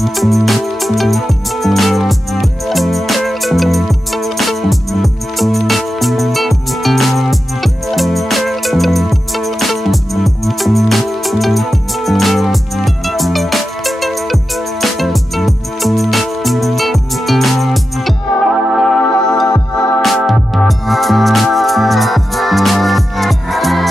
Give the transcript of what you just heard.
Thank